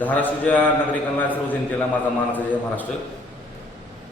धाराशिवच्या नागरिकांना सर्व जनतेला माझा मानाचा जय महाराष्ट्र.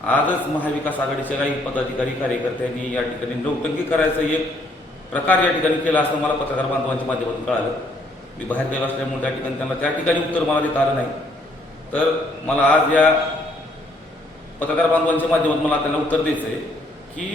आजच महाविकास आघाडीच्या काही पदाधिकारी कार्यकर्त्यांनी या ठिकाणी नौटंकी करायचं एक प्रकार या ठिकाणी केला असं मला पत्रकार बांधवांच्या माध्यमातून कळालं. मी बाहेर गेलो असल्यामुळे त्या ठिकाणी त्यांना त्या ठिकाणी उत्तर मला देता आलं नाही. तर मला आज या पत्रकार बांधवांच्या माध्यमातून मला त्यांना उत्तर द्यायचं आहे की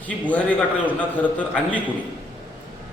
ही भुयारी गटार योजना खरं तर आणली कोणी?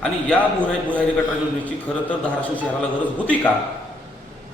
आणि या भुयारी भुयारी गटार योजनेची खरं तर धाराशिव शहराला गरज होती का?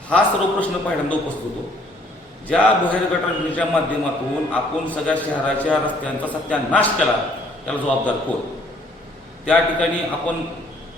हा सर्व प्रश्न पहिल्यांदा उपस्थित होतो. ज्या भुयारी गटार माध्यमातून आपण सगळ्या शहराच्या रस्त्यांचा सत्यानाश केला त्याला जबाबदार कोण? त्या ठिकाणी आपण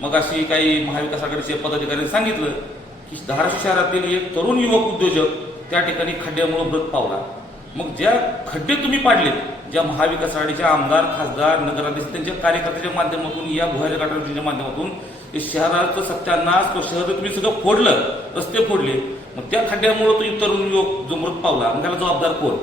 मगाशी काही महाविकास आघाडीचे पदाधिकाऱ्यांनी सांगितलं की धाराशिव शहरातील एक तरुण युवक उद्योजक त्या ठिकाणी खड्ड्यामुळे मृत पावला. मग ज्या खड्डे तुम्ही पाडले ज्या महाविकास आघाडीचे आमदार खासदार नगराध्यक्ष त्यांच्या कार्यकर्त्याच्या माध्यमातून या भुयारी गटार माध्यमातून हे शहराचं सत्यानाश तो शहर तुम्ही सगळं फोडलं रस्ते फोडले मग त्या खड्ड्यामुळे तो तरुण युवक जो मृत पावला मग त्याला जबाबदार कोण?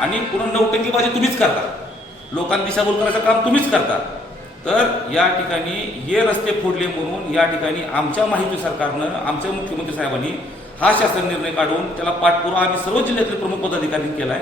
आणि पुन्हा नौटंकीबाजी तुम्हीच करता. लोकांना दिशाभूल करायचं काम तुम्हीच करता. तर या ठिकाणी हे रस्ते फोडले म्हणून या ठिकाणी आमच्या माहिती सरकारनं आमच्या मुख्यमंत्री साहेबांनी हा शासन निर्णय काढून त्याला पाठपुरावा आम्ही सर्व जिल्ह्यातील प्रमुख पदाधिकाऱ्यांनी केलाय.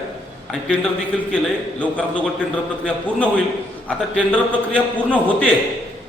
आणि टेंडर देखील केलंय. लवकरात लवकर टेंडर प्रक्रिया पूर्ण होईल. आता टेंडर प्रक्रिया पूर्ण होते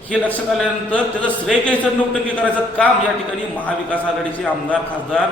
हे लक्षात आल्यानंतर त्याचं श्रेय घ्यायचं नोटंकी करायचं काम या ठिकाणी महाविकास आघाडीचे आमदार खासदार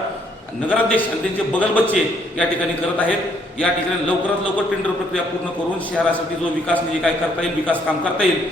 नगराध्यक्ष आणि त्यांचे बगल बच्चे या ठिकाणी करत आहेत. या ठिकाणी लवकरात लवकर टेंडर प्रक्रिया पूर्ण करून शहरासाठी जो विकास निधी काय करता येईल विकास काम करता येईल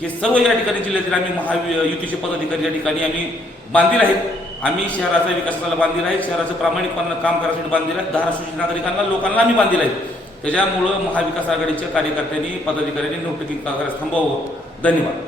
हे सर्व या ठिकाणी जिल्ह्यातील आम्ही महायुतीचे पदाधिकारी या ठिकाणी आम्ही बांधील आहेत. आम्ही शहराचा विकासाला बांधील आहे. शहराचं प्रामाणिकपणानं काम करण्यासाठी बांधील आहे. धाराशिवच्या नागरिकांना लोकांना आम्ही बांधील आहेत त्याच्यामुळं महाविकास आघाडीच्या कार्यकर्त्यांनी पदाधिकाऱ्यांनी नोटकी करायला थांबवावं. धन्यवाद.